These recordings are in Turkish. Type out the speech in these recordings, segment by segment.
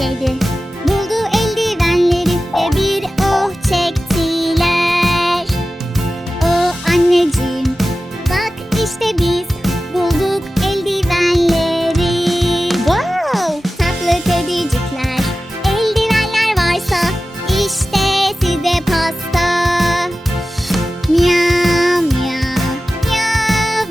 küçük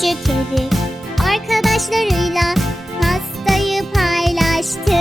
Kedi arkadaşlarıyla pastayı paylaştı.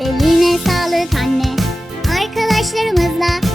Eline sağlık anne. Arkadaşlarımızla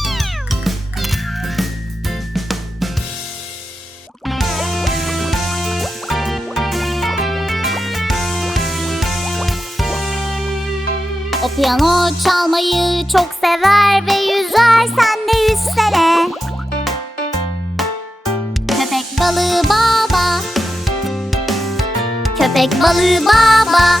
Köpek balığı baba.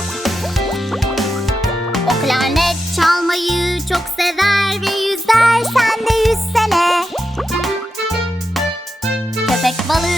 O klarnet çalmayı çok sever ve yüzer sen de yüzsene. Köpek balığı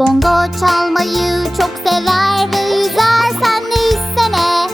bongo çalmayı çok sever ve yüzer, sen de yüzsene.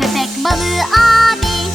Köpek balığı abi,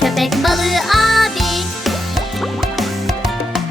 köpek balığı abi.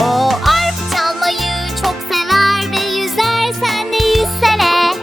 O arp çalmayı çok sever ve yüzer sen de yüzsene.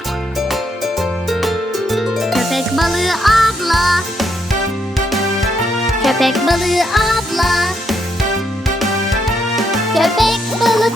Köpek balığı abla. Köpek balığı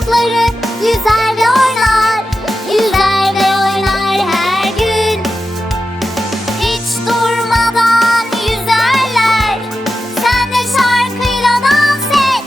Balıkları yüzer ve oynar. Yüzer ve oynar her gün. Hiç durmadan yüzerler. Sen de şarkıyla dans et.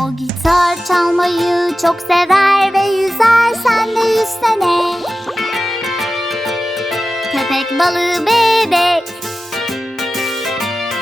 O gitar çalmayı çok sever ve yüzer sen de yüzsene. Köpek balığı bebek.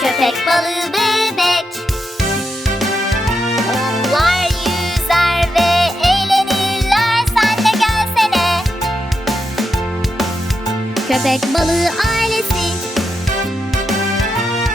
Köpek balığı bebek. Köpek balığı ailesi.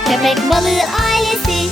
Köpek balığı ailesi.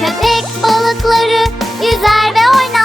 Köpek balıkları yüzer ve oynar,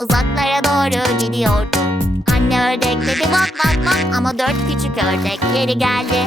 uzaklara doğru gidiyordu. Anne ördek dedi bak bak bak ama dört küçük ördek geri geldi.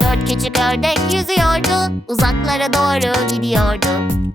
Dört küçük ördek yüzüyordu, uzaklara doğru gidiyordu.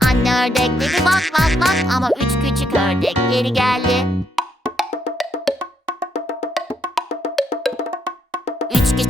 Anne ördek dedi bak bak bak ama üç küçük ördek geri geldi.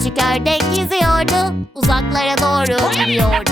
Küçük ördek yüzüyordu, uzaklara doğru gidiyordu.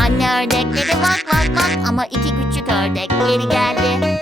Anne ördek dedi bak bak bak ama iki küçük ördek geri geldi.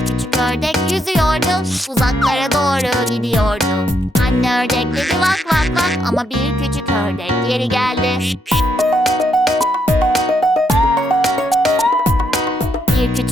İki küçük ördek yüzüyordu, uzaklara doğru gidiyordu. Anne ördek dedi bak bak bak ama bir küçük ördek geri geldi.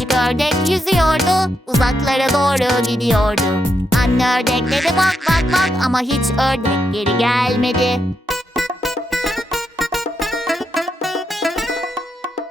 Küçük ördek yüzüyordu, uzaklara doğru gidiyordu. Anne ördek dedi bak bak bak ama hiç ördek geri gelmedi.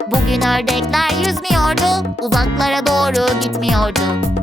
Bugün ördekler yüzmüyordu, uzaklara doğru gitmiyordu.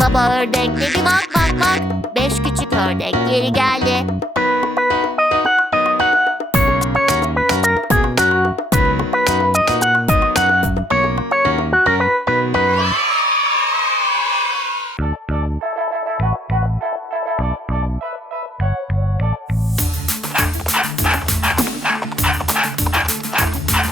Baba ördek dedi bak bak bak, beş küçük ördek geri geldi.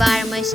Varmış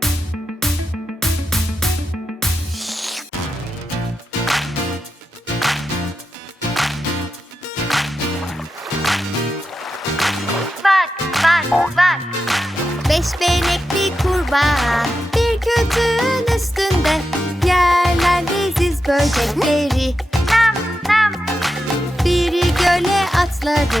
Göle atladı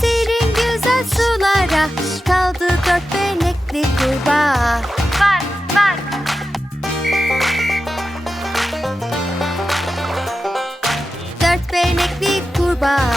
Serin güzel sulara Kaldı dört benekli kurbağa Bak bak. Dört benekli kurbağa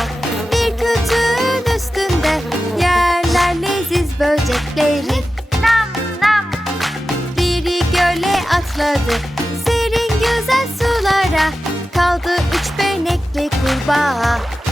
Bir kötüğün üstünde Yerler leziz böcekleri Nam nam. Biri göle atladı Serin güzel sulara Kaldı üç benekli kurbağa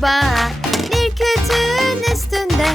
kurbağa Bir kötüğün üstünde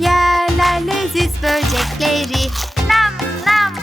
Yerler leziz böcekleri Nam nam.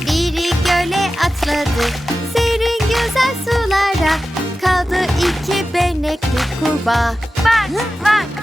Biri göle atladı Serin güzel sulara Kaldı iki benekli kurbağa Bak bak.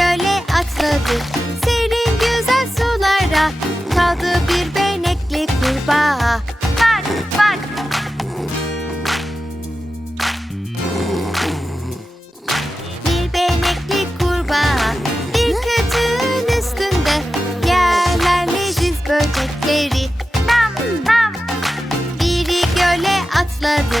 atladı.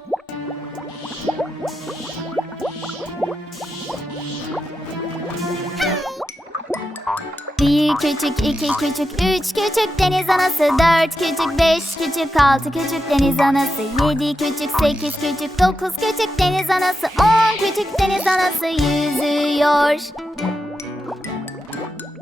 Bir küçük, iki küçük, üç küçük deniz anası. Dört küçük, beş küçük, altı küçük deniz anası. Yedi küçük, sekiz küçük, dokuz küçük deniz anası. On küçük deniz anası yüzüyor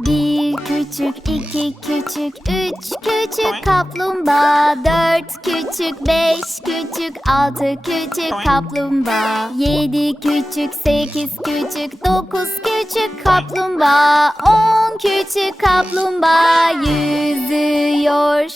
bir küçük, iki küçük, üç küçük kaplumbağa Dört küçük, beş küçük, altı küçük kaplumbağa Yedi küçük, sekiz küçük, dokuz küçük kaplumbağa On küçük kaplumbağa yüzüyor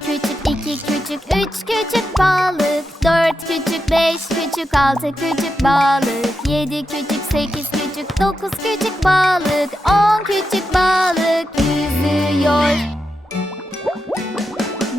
küçük, iki küçük, üç küçük balık. Dört küçük, beş küçük, altı küçük balık. Yedi küçük, sekiz küçük, dokuz küçük balık. On küçük balık yüzüyor.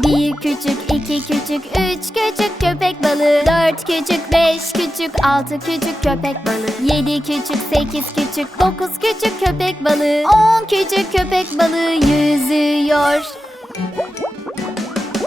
Bir küçük, iki küçük, üç küçük köpek balığı. Dört küçük, beş küçük, altı küçük köpek balığı. Yedi küçük, sekiz küçük, dokuz küçük köpek balığı. On küçük köpek balığı yüzüyor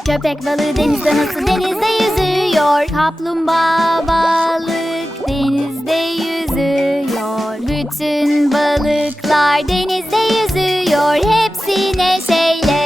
Köpek balığı denizde nasıl denizde yüzüyor Kaplumbağa balık denizde yüzüyor Bütün balıklar denizde yüzüyor Hepsi neşeyle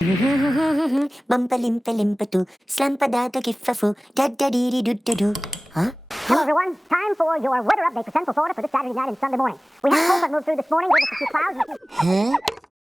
Bumpa limpa limpa doo, slampa da da giffa da da dee dee doo doo doo. Huh? Hello, everyone. Time for your weather update for Central Florida for this Saturday night and Sunday morning. We had cold that moved through this morning, gave us a few clouds Huh?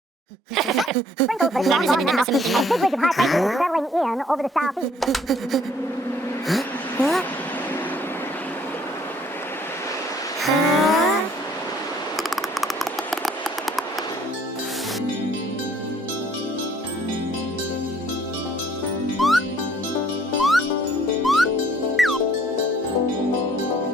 Sprinkled with long, long of high places settling in over the southeast. Huh?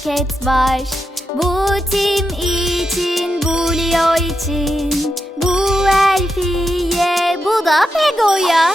Paket var. Bu tim için, bu Leo için Bu Elfiye, bu da Pego'ya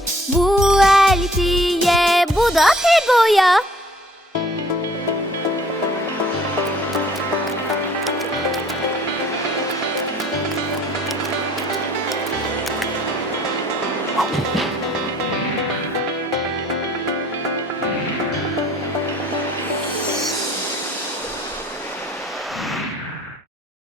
Bu Elfiye, bu da Pego'ya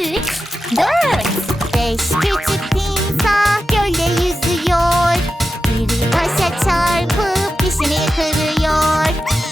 üç, dört. Beş küçük timsah gölde yüzüyor. Biri taşa çarpıp dişini kırıyor.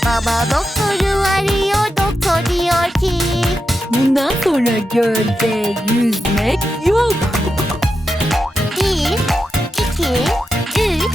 Baba doktoru arıyor, doktor diyor ki... Bundan sonra gölde yüzmek yok. Bir, iki, üç,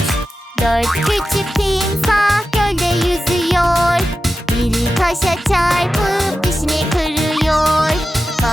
dört küçük timsah gölde yüzüyor. Biri taşa çarpıp dişini kırıyor.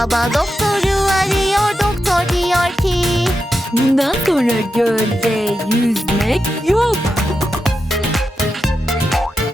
Baba doktoru arıyor doktor diyor ki Bundan sonra gölde yüzmek yok.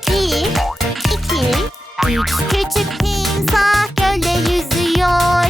Bir, iki, üç küçük timsah gölde yüzüyor.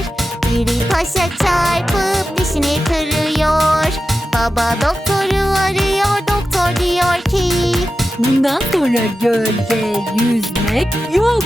Biri taşa çarpıp dişini kırıyor. Baba doktoru arıyor doktor diyor ki Bundan sonra gölde yüzmek yok.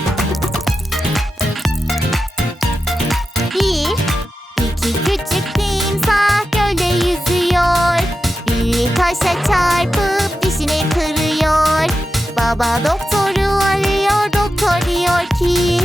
Baba doktoru arıyor doktor diyor ki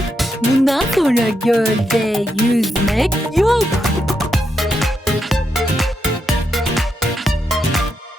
Bundan sonra gölde yüzmek yok.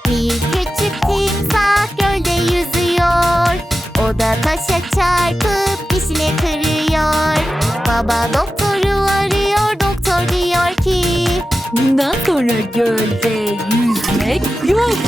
Bir küçük timsah gölde yüzüyor. O da taşa çarpıp dişini kırıyor. Baba doktoru arıyor doktor diyor ki Bundan sonra gölde yüzmek yok.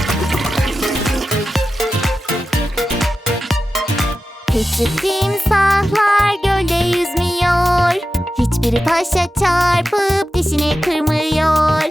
Küçük timsahlar göle yüzmüyor. Hiçbiri taşa çarpıp dişini kırmıyor.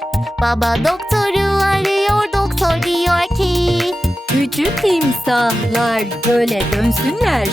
Baba doktoru arıyor doktor diyor ki Küçük timsahlar göle dönsünler.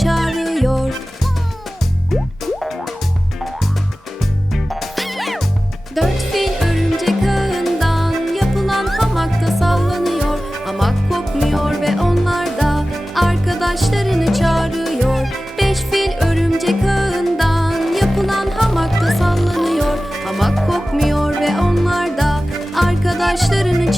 ঝড়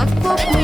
Bak bak bak.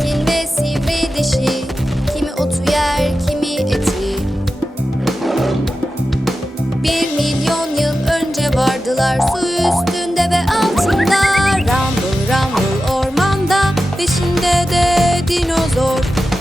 keskin sivri dişi Kimi otu yer, kimi eti. Bir milyon yıl önce vardılar su üstünde ve altında. Rumble rumble ormanda peşinde de dinozor.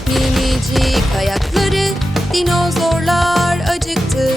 Minicik ayakları dinozorlar acıktı.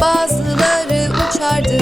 Bazıları uçardı,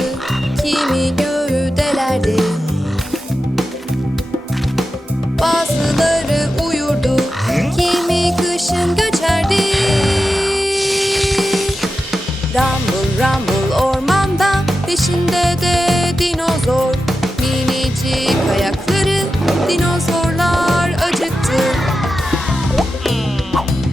kimi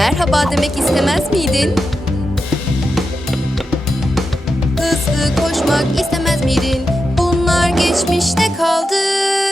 merhaba demek istemez miydin? Hızlı koşmak istemez miydin? Bunlar geçmişte kaldı.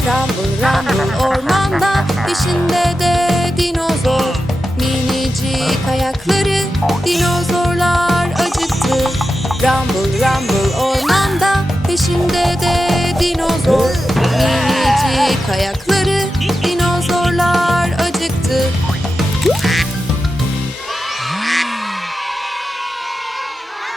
Rumble rumble ormanda peşinde de dinozor. Minicik ayakları dinozorlar acıktı. Rumble rumble ormanda peşinde de dinozor. Minicik ayakları dinozorlar acıktı.